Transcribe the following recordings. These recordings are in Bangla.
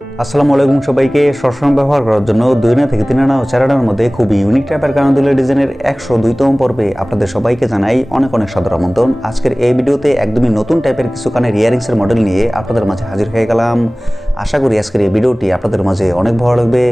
আসসালামু আলাইকুম সবাইকে সবসময় ব্যবহার করার জন্য দুই আনা থেকে তিন আনা ও চার আনার মধ্যে খুব ইউনিক টাইপের কানাদুলের ডিজাইনের একশো দুইতম পর্বে আপনাদের সবাইকে জানাই অনেক অনেক সাদর আমন্ত্রণ। আজকের এই ভিডিওতে একদমই নতুন টাইপের কিছু কানের ইয়ারিংসের মডেল নিয়ে আপনাদের মাঝে হাজির হয়ে গেলাম। আশা করি আজকের এই ভিডিওটি আপনাদের মাঝে অনেক ভালো লাগবে।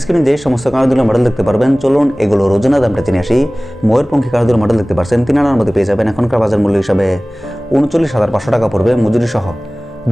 স্ক্রিনে যে সমস্ত কানাদুলের মডেল দেখতে পারবেন, চলুন এগুলো রোজানা দামটা জেনে আসি। ময়ূরপঙ্খী কানাদুলের মডেল দেখতে পাচ্ছেন তিন আনার মধ্যে পেয়ে যাবেন এখনকার বাজার মূল্য হিসাবে উনচল্লিশ হাজার পাঁচশো টাকা পড়বে মজুরি সহ।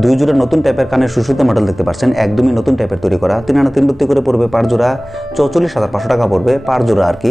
দুই জোড়া নতুন টাইপের কানের সুসুতে মডেল দেখতে পাচ্ছেন। একদমই নতুন টাইপের তৈরি করা। তিন আনা তিন বত্তি করে পড়বে পার জোড়া। চৌচল্লিশ হাজার পাঁচশো টাকা পড়বে পার জোড়া আর কি।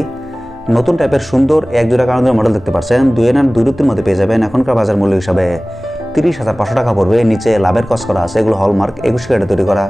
নতুন টাইপের সুন্দর এক জোড়া কানের মডেল দেখতে পাচ্ছেন। দুই আনার দুই রুতির মধ্যে পেয়ে যাবেন এখনকার বাজার মূল্য হিসাবে তিরিশ হাজার পাঁচশো টাকা পড়বে। নিচে লাভের কস করা আছে, এগুলো হলমার্ক একুশ ক্যারেটে তৈরি করা।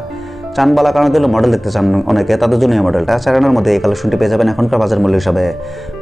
চানবালা কারণে মডেল দেখতে চান অনেকে, তাদের জন্য এই মডেলটা চারানার মধ্যে এই কালেকশনটি পেয়ে যাবেন এখনকার বাজার মূল্য হিসাবে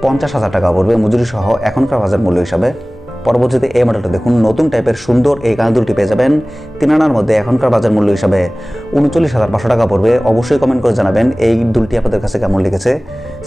পঞ্চাশ হাজার টাকা পড়বে। মজুরি সহ এখনকার বাজার মূল্য হিসাবে। পরবর্তীতে এই মডেলটা দেখুন। নতুন টাইপের সুন্দর এই কানের দুলটি পেয়ে যাবেন। তিন আনার মধ্যে এখনকার বাজার মূল্য হিসাবে উনচল্লিশ হাজার পাঁচশো টাকা পড়বে। অবশ্যই কমেন্ট করে জানাবেন এই দুলটি আপনাদের কাছে কেমন লেগেছে।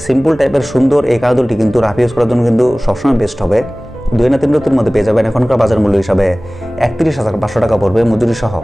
সিম্পল টাইপের সুন্দর এই কানের দুলটি কিন্তু রাফ ইউজ করার জন্য কিন্তু সবসময় বেস্ট হবে। দুই না তিন রতির মধ্যে পেয়ে যাবেন এখনকার বাজার মূল্য হিসাবে একত্রিশ হাজার পাঁচশো টাকা পড়বে মজুরি সহ।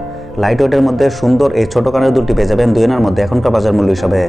লাইট ওয়েটের মধ্যে সুন্দর এই ছোট কানের দুলটি পেয়ে যাবেন। দুই আনার মধ্যে এখনকার বাজার মূল্য হিসাবে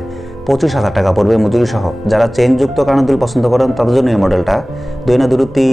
পঁচিশ হাজার টাকা পড়বে মজুরি সহ। যারা চেনযুক্ত কানের দুল পছন্দ করেন, তাদের জন্য এই মডেলটা দুই না দুরুতি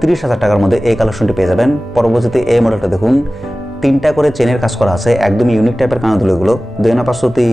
তিরিশ হাজার টাকার মধ্যে এই কালেকশনটি পেয়ে যাবেন। পরবর্তীতে এই মডেলটা দেখুন। তিনটা করে চেনের কাজ করা আছে, একদমই ইউনিক টাইপের কানাদুল এগুলো দুই না পাঁচশোতি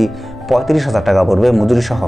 পঁয়ত্রিশ হাজার টাকা পড়বে মজুরি সহ।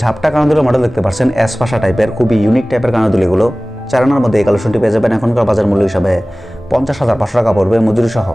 ঝাপটা কানাদুলের মডেল দেখতে পাচ্ছেন অ্যাসপাশা টাইপের খুবই ইউনিক টাইপের কানাদুল এগুলো চারানার মধ্যে এই কালেকশনটি পেয়ে যাবেন, এখনকার বাজার মূল্য হিসাবে পঞ্চাশ হাজার পাঁচশো টাকা পড়বে মজুরি সহ।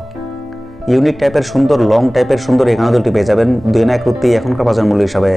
ইউনিক টাইপের সুন্দর লং টাইপের সুন্দর এই কানাদুলটি পেয়ে যাবেন। দুই না এক রুতি এখনকার বাজার মূল্য হিসাবে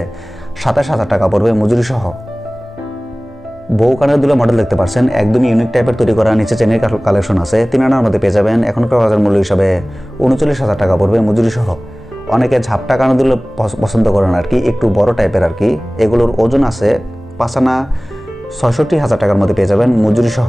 সাতাশ হাজার টাকা পড়বে মজুরি সহ। বউ কানের দুলো মডেল দেখতে পাচ্ছেন একদমই ইউনিক টাইপের তৈরি করা নিচে চেনের কালেকশন আছে। তিন আনার মধ্যে পেয়ে যাবেন। এখনকার বাজার মূল্য হিসাবে উনচল্লিশ হাজার টাকা পড়বে মজুরি সহ অনেকে ঝাপটা কানের দুলো পছন্দ করেন আর কি, একটু বড় টাইপের আর কি। এগুলোর ওজন আছে পাঁচানা ছয়ষট্টি হাজার টাকার মধ্যে পেয়ে যাবেন মজুরি সহ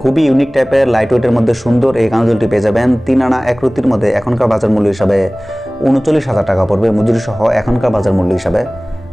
খুবই ইউনিক টাইপের লাইট ওয়েটের মধ্যে সুন্দর এই কানদুলটি পেয়ে যাবেন। তিন আনা এক রুতির মধ্যে এখনকার বাজার মূল্য হিসাবে উনচল্লিশ হাজার টাকা পড়বে মজুরি সহ এখনকার বাজার মূল্য হিসাবে।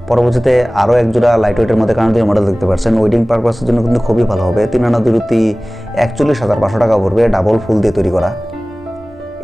পরবর্তীতে আরও এক জোড়া লাইট ওয়েটের মধ্যে কানাডীয় মডেল দেখতে পাচ্ছেন। ওয়েডিং পারপাসের জন্য কিন্তু খুবই ভালো হবে। তিন আনা দুরুতি একচল্লিশ হাজার পাঁচশো টাকা পড়বে ডাবল ফুল দিয়ে তৈরি করা।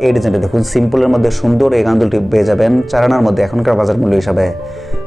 এই ডিজাইনটা দেখুন সিম্পলের মধ্যে সুন্দর এই গান্দুলটি পেয়ে যাবেন। চারানার মধ্যে এখনকার বাজার মূল্য হিসাবে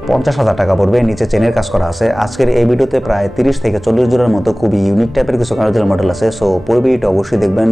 পঞ্চাশ হাজার টাকা পড়বে, নিচে চেনের কাজ করা আছে। আজকের এই ভিডিওতে প্রায় তিরিশ থেকে চল্লিশ জোড়ার মতো খুবই ইউনিক টাইপের কিছু কানাডিয়াল মডেল আছে। সো পুরো ভিডিওটা অবশ্যই দেখবেন।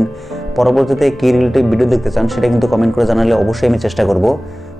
পরবর্তীতে কী রিলেটিভ ভিডিও দেখতে চান সেটা কিন্তু কমেন্ট করে জানালে অবশ্যই আমি চেষ্টা করব।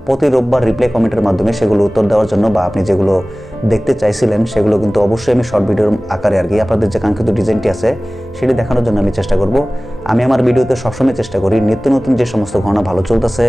প্রতি রোববার রিপ্লাই কমেন্টের মাধ্যমে সেগুলো উত্তর দেওয়ার জন্য বা আপনি যেগুলো দেখতে চাইছিলেন, সেগুলো কিন্তু অবশ্যই আমি শর্ট ভিডিওর আকারে আর কি আপনাদের যে কাঙ্ক্ষিত ডিজাইনটি আছে, সেটি দেখানোর জন্য আমি চেষ্টা করব। আমি আমার ভিডিওতে সবসময় চেষ্টা করি, নিত্য নতুন যে সমস্ত ঘটনা ভালো চলতেছে,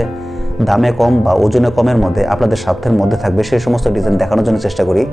দামে কম বা ওজনে কমের মধ্যে, আপনাদের স্বার্থের মধ্যে থাকবে, সেই সমস্ত ডিজাইন দেখানোর জন্য চেষ্টা করি।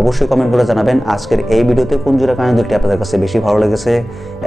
অবশ্যই কমেন্ট করে জানাবেন আজকের এই ভিডিওতে কোন জোড়া কানাদুলটি আপনাদের কাছে বেশি ভালো লেগেছে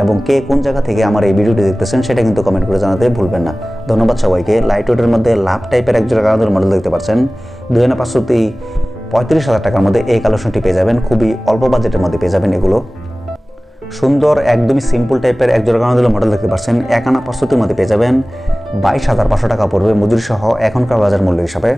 এবং কে কোন জায়গা থেকে আমার এই ভিডিওটি দেখতেছেন, সেটা কিন্তু কমেন্ট করে জানাতে ভুলবেন না। ধন্যবাদ সবাইকে। লাইট ওয়েটের মধ্যে লাভ টাইপের এক জোড়া কানাদুল মডেল দেখতে পাচ্ছেন। দুই হাজার পাঁচশোটি পঁয়ত্রিশ হাজার টাকার মধ্যে এই কালেকশনটি পেয়ে যাবেন। খুবই অল্প বাজেটের মধ্যে পেয়ে যাবেন এগুলো। সুন্দর, একদমই সিম্পল টাইপের এক জোড়া মডেল দেখতে পাচ্ছেন। এক আনা পাঁচশোটির মধ্যে পেয়ে যাবেন। বাইশ হাজার পাঁচশো টাকা পড়বে মজুরি সহ এখনকার বাজার মূল্য হিসাবে।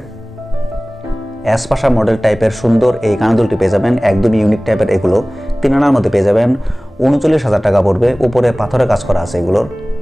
অ্যাসপাশা মডেল টাইপের সুন্দর এই কানাদুলটি পেয়ে যাবেন। একদমই ইউনিক টাইপের এগুলো। তিন আনার মধ্যে পেয়ে যাবেন। উনচল্লিশ হাজার টাকা পড়বে। উপরে পাথরে কাজ করা আছে এগুলোর।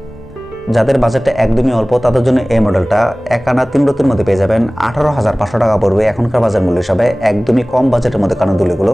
যাদের বাজেটটা একদমই অল্প, তাদের জন্য এই মডেলটা এক আনা তিন রতির মধ্যে পেয়ে যাবেন আঠারো হাজার পাঁচশো টাকা পড়বে এখনকার বাজার মূল্য হিসাবে, একদমই কম বাজেটের মধ্যে কানাদুল এগুলো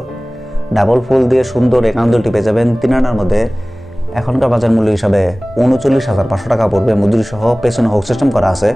ডাবল ফুল দিয়ে সুন্দর এই কানাদুলটি পেয়ে যাবেন তিন আনার মধ্যে। এখনকার বাজার মূল্য হিসাবে উনচল্লিশ হাজার পাঁচশো টাকা পড়বে মজুরি সহ পেছনে হোক সিস্টেম করা আছে।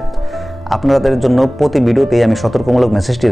আপনাদের জন্য প্রতি ভিডিওতেই আমি সতর্কমূলক মেসেজটি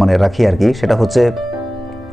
মানে রাখি আর কি, সেটা হচ্ছে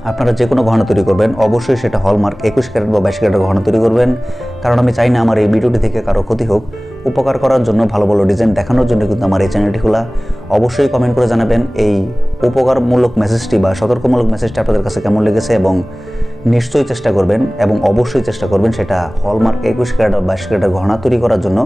আপনারা যে কোনো গহনা তৈরি করবেন, অবশ্যই সেটা হলমার্ক, একুশ ক্যারেট বা বাইশ ক্যারেটের গহনা তৈরি করবেন। কারণ আমি চাই না আমার এই ভিডিওটি থেকে কারও ক্ষতি হোক। উপকার করার জন্য, ভালো ভালো ডিজাইন দেখানোর জন্য কিন্তু আমার এই চ্যানেলটি খোলা। অবশ্যই কমেন্ট করে জানাবেন এই উপকারমূলক মেসেজটি বা সতর্কমূলক মেসেজটি আপনাদের কাছে কেমন লেগেছে এবং নিশ্চয়ই চেষ্টা করবেন এবং অবশ্যই চেষ্টা করবেন সেটা হলমার্ক একুশ ক্যারেট বাইশ ক্যারেটের গহনা তৈরি করার জন্য।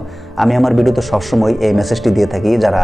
আমি আমার ভিডিওতে সবসময় এই মেসেজটি দিয়ে থাকি। যারা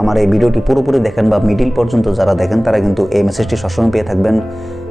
আমার এই ভিডিওটি পুরোপুরি দেখেন বা মিডিল পর্যন্ত যারা দেখেন, তারা কিন্তু এই মেসেজটি সবসময় পেয়ে থাকবেন।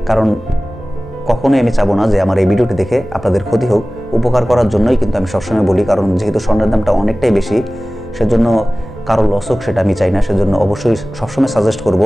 কারণ কখনোই আমি চাবো না যে আমার এই ভিডিওটি দেখে আপনাদের ক্ষতি হোক। উপকার করার জন্যই কিন্তু আমি সবসময় বলি, কারণ যেহেতু স্বর্ণের দামটা অনেকটাই বেশি, সেজন্য কারও লস হোক সেটা আমি চাই না। সেজন্য অবশ্যই সবসময় সাজেস্ট করব,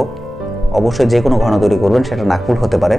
অবশ্যই যে কোনো ঘটনা তৈরি করবেন, সেটা নাকফুল হতে পারে।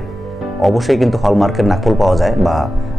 অবশ্যই কিন্তু হলমার্কের নাকফুল পাওয়া যায় বা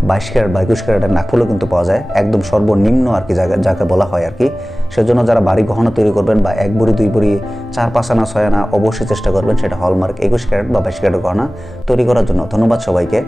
বাইশ ক্যারেট বা একুশ ক্যারেটের নাকফুলও কিন্তু পাওয়া যায়। একদম সর্বনিম্ন আর কি জায়গা যাকে বলা হয় আর কি। সেজন্য যারা বাড়ি গহনা তৈরি করবেন বা এক বুড়ি, দুই বুড়ি, চার পাঁচ আনা, ছয় আনা অবশ্যই চেষ্টা করবেন সেটা হলমার্ক একুশ ক্যারেট বা বাইশ ক্যারেটের গহনা তৈরি করার জন্য। ধন্যবাদ সবাইকে।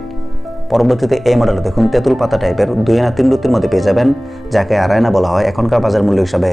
পরবর্তীতে এই মডেল দেখুন, তেঁতুল পাতা টাইপের দুই আনা, তিন রুতির মধ্যে পেয়ে যাবেন, যাকে আড়াইনা বলা হয়। এখনকার বাজার মূল্য হিসাবে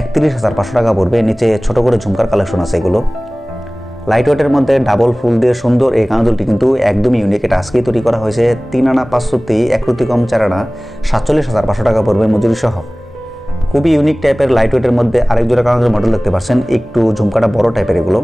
একত্রিশ হাজার পাঁচশো টাকা পড়বে। নিচে ছোট করে ঝুমকার কালেকশন আছে এগুলো। লাইট ওয়েটের মধ্যে ডাবল ফুল দিয়ে সুন্দর এই কানাদুলটি কিন্তু একদমই ইউনিক এটা আজকেই তৈরি করা হয়েছে তিন আনা পাঁচশোটি এক রুতি কম, চার আনা সাতচল্লিশ হাজার পাঁচশো টাকা পড়বে মজুরি সহ। খুবই ইউনিক টাইপের লাইট ওয়েটের মধ্যে আরেক জোড়া কানাদুল মডেল দেখতে পাচ্ছেন। একটু ঝুমকাটা বড় টাইপের এগুলো।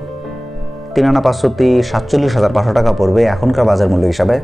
তিন আনা পাঁচশোটি সাতচল্লিশ হাজার পাঁচশো টাকা পড়বে এখনকার বাজার মূল্য হিসাবে।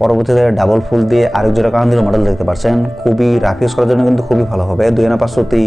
পরবর্তীতে ডাবল ফুল দিয়ে আরেক জোড়া কানাদুল মডেল দেখতে পাচ্ছেন। খুবই রাফ করার জন্য কিন্তু খুবই ভালো হবে। দুই আনা পাঁচশোটি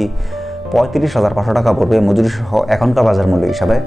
পঁয়ত্রিশ হাজার পাঁচশো টাকা পড়বে মজুরি সহ এখনকার বাজার মূল্য হিসাবে।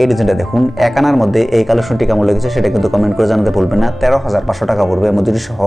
এই ডিজাইনটা দেখুন, এক আনার মধ্যে এই কালেকশনটি কেমন লেগেছে সেটা কিন্তু কমেন্ট করে জানাতে ভুলবেন না। তেরো হাজার পাঁচশো টাকা পড়বে মজুরি সহ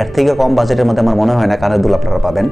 এর থেকে কম বাজেটের মধ্যে আমার মনে হয় না কানের দুল আপনারা পাবেন।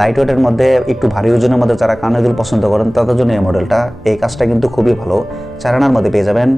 লাইট ওয়েটের মধ্যে একটু ভারী ওজনের মধ্যে যারা কানের দুল পছন্দ করেন, তাদের জন্য এই মডেলটা এই কাজটা কিন্তু খুবই ভালো। চার আনার মধ্যে পেয়ে যাবেন।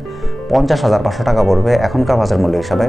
পঞ্চাশ হাজার পাঁচশো টাকা পড়বে এখনকার বাজার মূল্য হিসাবে।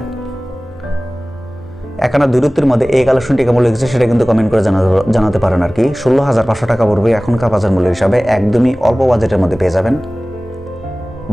একানা দূরত্বের মধ্যে এই কালেকশনটি কেমন লেগেছে সেটা কিন্তু কমেন্ট করে জানাতে জানাতে পারেন আর কি। ষোলো হাজার পাঁচশো টাকা পড়বে এখনকার বাজার মূল্য হিসাবে। একদমই অল্প বাজেটের মধ্যে পেয়ে যাবেন।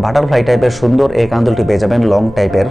বাটারফ্লাই টাইপের সুন্দর এই কান্দুলটি পেয়ে যাবেন লং টাইপের।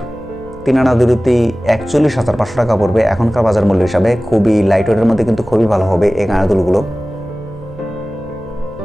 তিন আনা দূরত্বি একচল্লিশ হাজার পাঁচশো টাকা পড়বে। এখনকার বাজার মূল্য হিসাবে খুবই লাইট ওয়েটের মধ্যে কিন্তু খুবই ভালো হবে এই কানাদুলগুলো।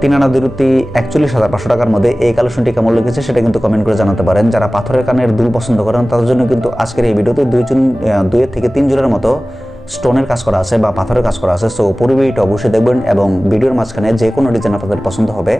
তিন আনা দূরত্বি একচল্লিশ হাজার পাঁচশো টাকার মধ্যে এই কালেকশনটি কেমন লেগেছে সেটা কিন্তু কমেন্ট করে জানাতে পারেন। যারা পাথরের কানের দুল পছন্দ করেন, তাদের জন্য কিন্তু আজকের এই ভিডিওতে দুই জন দুইয়ের থেকে তিন জনের মতো স্টোনের কাজ করা আছে বা পাথরের কাজ করা আছে। সো পুরো ভিডিওটা অবশ্যই দেখবেন এবং ভিডিওর মাঝখানে যে কোনো ডিজাইন আপনাদের পছন্দ হবে।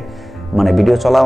মানে ভিডিও চলা,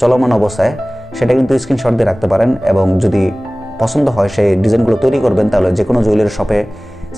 চলমান অবস্থায়। সেটা কিন্তু স্ক্রিনশট দিয়ে রাখতে পারেন এবং যদি পছন্দ হয় সেই ডিজাইনগুলো তৈরি করবেন, তাহলে যে কোনো জুয়েলারি শপে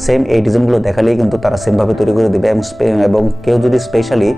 সেম এই ডিজাইনগুলো দেখালেই কিন্তু তারা সেমভাবে তৈরি করে দেবে এবং এবং কেউ যদি স্পেশালি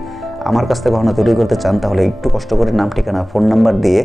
আমার কাছ থেকে গহনা তৈরি করতে চান, তাহলে একটু কষ্ট করে নাম, ঠিকানা ফোন নাম্বার দিয়ে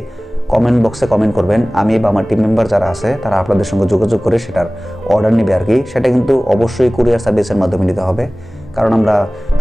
কমেন্ট বক্সে কমেন্ট করবেন। আমি বা আমার টিম মেম্বার যারা আছে, তারা আপনাদের সঙ্গে যোগাযোগ করে সেটার অর্ডার নেবে আর কি। সেটা কিন্তু অবশ্যই কুরিয়ার সার্ভিসের মাধ্যমে নিতে হবে। কারণ আমরা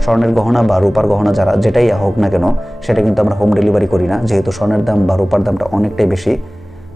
স্বর্ণের গহনা বা রূপার গহনা যারা যেটাই হোক না কেন, সেটা কিন্তু আমরা হোম ডেলিভারি করি না। যেহেতু স্বর্ণের দাম বা রূপার দামটা অনেকটাই বেশি।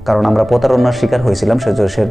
কারণ আমরা প্রতারণার শিকার হয়েছিলাম, সে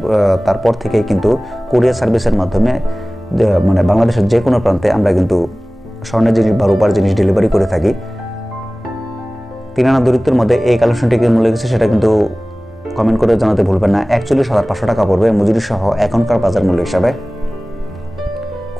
তারপর থেকেই কিন্তু কুরিয়ার সার্ভিসের মাধ্যমে মানে বাংলাদেশের যে কোনো প্রান্তে আমরা কিন্তু স্বর্ণের জিনিস বা রূপার জিনিস ডেলিভারি করে থাকি। তিন আনা দরিদ্রের মধ্যে এই কালেকশনটি কেমন লেগেছে সেটা কিন্তু কমেন্ট করে জানাতে ভুলবেন না। একচল্লিশ হাজার পাঁচশো টাকা পড়বে মজুরি সহ এখনকার বাজার মূল্য হিসাবে।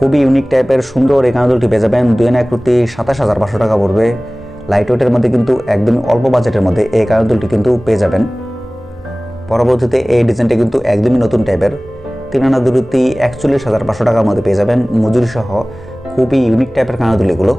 খুবই ইউনিক টাইপের সুন্দর এই কানাদুলটি পেয়ে যাবেন দুই আনা একরুতি সাতাশ হাজার পাঁচশো টাকা পড়বে। লাইট ওয়েটের মধ্যে কিন্তু একদমই অল্প বাজেটের মধ্যে এই কানাদুলটি কিন্তু পেয়ে যাবেন পরবর্তীতে এই ডিজাইনটা কিন্তু একদমই নতুন টাইপের তিন আনা দূরত্বি একচল্লিশ হাজার পাঁচশো টাকার মধ্যে পেয়ে যাবেন মজুরি সহ খুবই ইউনিক টাইপের কানাদুল এগুলো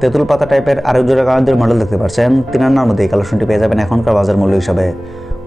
তেঁতুল পাতা টাইপের আরেক জোড়া কানাদের মডেল দেখতে পাচ্ছেন। তিন আনার মধ্যে এই কালেকশনটি পেয়ে যাবেন এখনকার বাজার মূল্য হিসাবে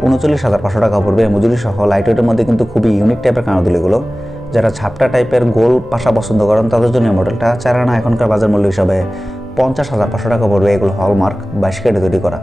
উনচল্লিশ হাজার পাঁচশো টাকা পড়বে। মজুরি সহ লাইট ওয়েটের মধ্যে কিন্তু খুবই ইউনিক টাইপের কানাদুল এগুলো যারা ঝাপটা টাইপের গোল পাশা পছন্দ করেন, তাদের জন্য মডেলটা চার আনা এখনকার বাজার মূল্য হিসাবে পঞ্চাশ হাজার পাঁচশো টাকা পড়বে, এগুলো হলমার্ক বাইশ কেটে তৈরি করা।